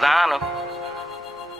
Yeah, designer.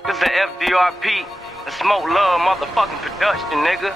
This is the FDR Pete, the Smokeluv motherfucking production, nigga.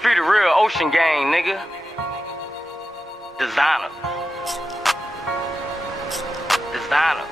Free the real ocean gang, nigga. Designer. Designer.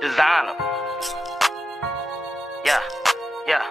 Designer. Yeah, yeah,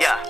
yeah,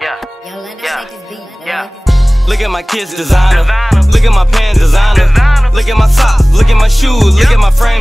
yeah. Yeah. make this beat. boy. Yeah. Look at my kids designer. Designer. Look at my pants designer. Designer. Look at my socks. Look at my shoes. Look at my frame designer. Designer.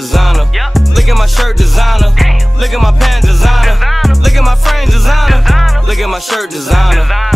Designer. Yep. Look at my shirt designer. Damn. Look at my pants designer. Designer. Look at my frame designer. Designer. Look at my shirt designer. Designer.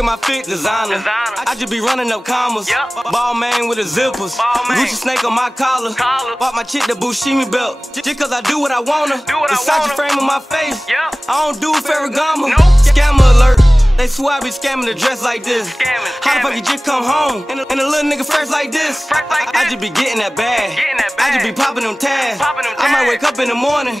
Fit designer. Designer. I, I just be running up commas. Yep. Balmain with the zippers. Gucci snake on my collar. Collar. Bought my chick the Bushimi belt. Just cause I do what I wanna. Do what I Versace frame on my face. Yep. I don't do Ferragamo. Nope. Scammer alert. They swear I be scamming the dress like this. Scamming, How the fuck you just come home and a, and a little nigga fresh like this? Fresh like I, I this. just be getting that bag. Getting that bag. I just be popping them tags. Popping them I might wake up in the morning.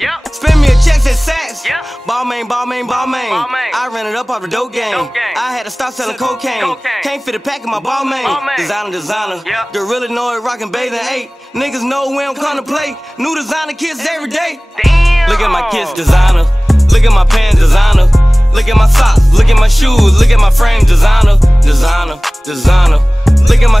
Yep. Spend me a check at Saks. Yep. Balmain, ball main, Balmain. Ball main. I ran it up off the dope game. Dope game. I had to stop selling cocaine. Cocaine. Can't fit a pack in my Balmain. Ball main. Designer, designer. Yep. Gorilla know it, rockin' Bathing Ape. Niggas know when I'm come to play. New designer kids every day. Damn. Look at my kids designer. Look at my pants designer. Look at my socks. Look at my shoes. Look at my frame designer. Designer, designer. Look at my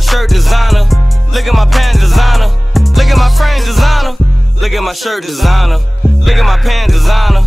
shirt designer. Look at my pants designer. Look at my frame designer. Look at my shirt designer. Look at my pants designer.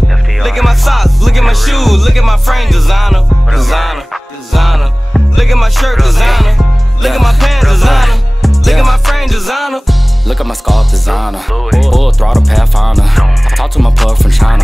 Look at my socks. Look at my shoes. Look at my frame designer. Designer, designer. Look at my shirt designer. Look at my pants designer. Look at my frame designer. Look at my scarf designer. Full throttle Pathfinder. Talk to my plug from China.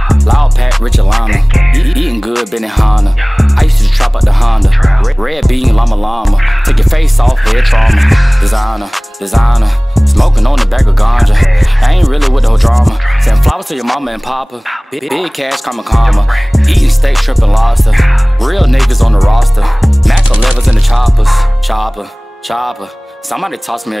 Loud pack, Rich Alana. E- eating good, Benihana. I used to trap out the Honda. Red bean, llama llama. Take your face off, head trauma. Designer, designer. Smoking on the back of ganja. I ain't really with the whole drama. Send flowers to your mama and papa. Big, big cash, comma, comma. Eating steak, and lobster. Real niggas on the roster. Mac 11s in the choppers. Chopper, chopper. Somebody toss me a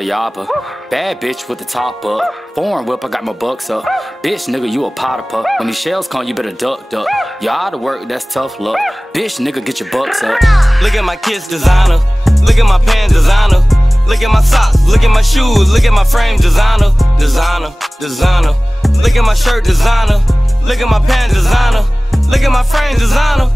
yapper. Bad bitch with the top up. Foreign whip, I got my bucks up. Bitch, nigga, you a potter pup. When these shells come, you better duck, duck. You out of work, that's tough luck. Bitch, nigga, get your bucks up. Look at my kids designer. Look at my pants designer. Look at my socks. Look at my shoes. Look at my frame designer. Designer, designer. Look at my shirt designer. Look at my pants designer. Look at my frame designer.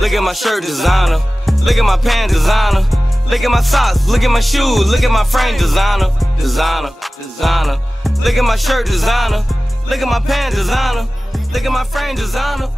Look at my shirt designer. Look at my pants designer. Look at my socks. Look at my shoes. Look at my frame designer. Designer, designer. Look at my shirt designer. Look at my pants designer. Look at my frame designer.